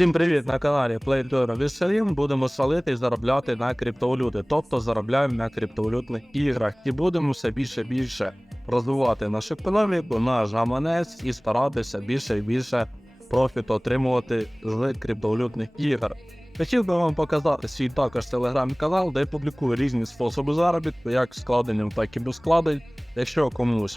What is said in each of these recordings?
Всім привіт на каналі PlayDoro Веселін. Будемо салити і заробляти на криптовалюти, тобто заробляємо на криптовалютних іграх і будемо все більше і більше розвивати нашу економіку, наш гаманець і старатися більше і більше профіту отримувати з криптовалютних ігор. Хотів би вам показати свій також телеграм-канал, де я публікую різні способи заробітку, як складенням, так і без складень, якщо комусь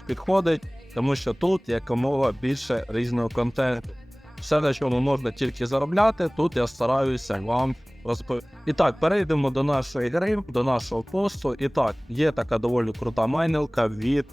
підходить, тому що тут якомога більше різного контенту все, на чому можна тільки заробляти, тут я стараюся вам розповісти. І так, перейдемо до нашої гри, до нашого посту. І так, є така доволі крута майнилка від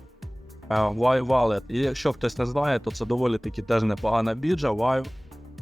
е, Y Wallet. І якщо хтось не знає, то це доволі таки теж непогана біржа, Y.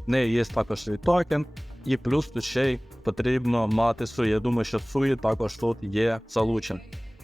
В неї є також свій токен, і плюс тут ще й потрібно мати суї. Я думаю, що суї також тут є залучені.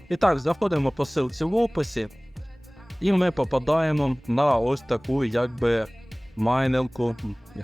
І так, заходимо по ссылці в описі, і ми попадаємо на ось таку, якби майнилку,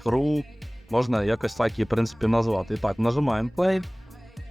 гру, можна якось так її, в принципі, назвати. І так, нажимаємо Play.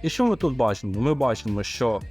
І що ми тут бачимо? Ми бачимо, що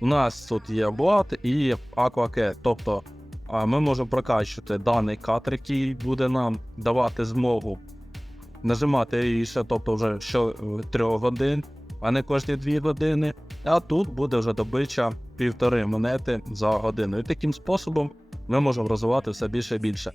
у нас тут є бот і AquaCat, тобто ми можемо прокачувати даний катер, який буде нам давати змогу нажимати ще, тобто вже що 3 годин, а не кожні 2 години. А тут буде вже добича півтори монети за годину. І таким способом ми можемо розвивати все більше і більше.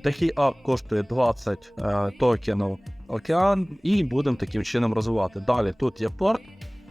Такий ап коштує 20 е, токенів океан, і будемо таким чином розвивати. Далі тут є порт,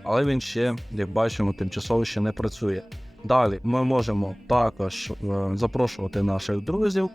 але він ще, як бачимо, тимчасово ще не працює. Далі ми можемо також е, запрошувати наших друзів,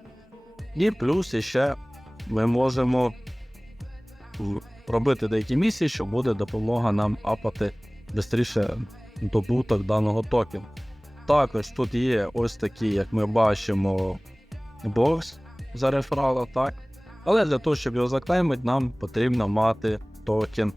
і плюс ще ми можемо робити деякі місії, що буде допомога нам апати швидше добуток даного токену. Також тут є ось такі, як ми бачимо, бокс за реферала, так. Але для того, щоб його заклеймити, нам потрібно мати токен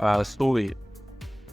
е, SUI.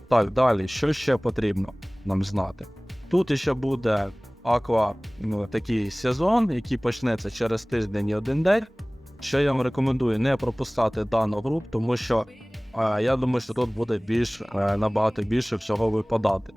Так, далі, що ще потрібно нам знати? Тут ще буде Aqua ну, такий сезон, який почнеться через тиждень і один день. Що я вам рекомендую не пропускати дану гру, тому що е, я думаю, що тут буде більш е, набагато більше всього випадати.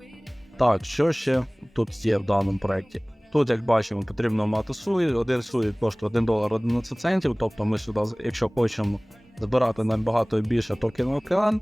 Так, що ще тут є в даному проєкті? Тут, як бачимо, потрібно мати суї. Один суї коштує 1 долар 11 центів. Тобто ми сюди, якщо хочемо збирати набагато більше токенів океан,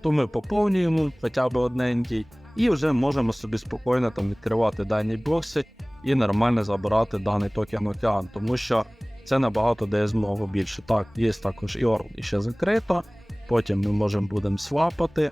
то ми поповнюємо хоча б одненький, і вже можемо собі спокійно там відкривати дані бокси і нормально забирати даний токен океан, тому що це набагато дає змогу більше. Так, є також і Орл і ще закрито. Потім ми можемо будемо свапати.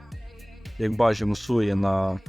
Як бачимо, сує на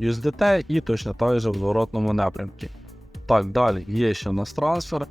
USDT і точно так же в зворотному напрямку. Так, далі є ще у нас трансфер.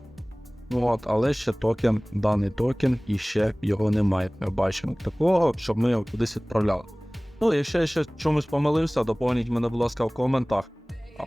От, але ще токен, даний токен, і ще його немає. Ми бачимо такого, щоб ми його кудись відправляли. Ну, якщо я ще чомусь помилився, доповніть мене, будь ласка, в коментах.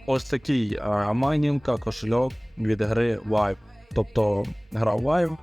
Ось такий а, майнінка, кошельок від гри Vive. Тобто гра Vive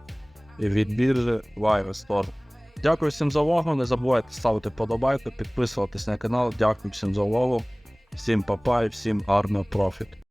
від біржі Vive Store. Дякую всім за увагу. Не забувайте ставити подобайку, підписуватись на канал. Дякую всім за увагу. Всім папа і всім гарного профіту.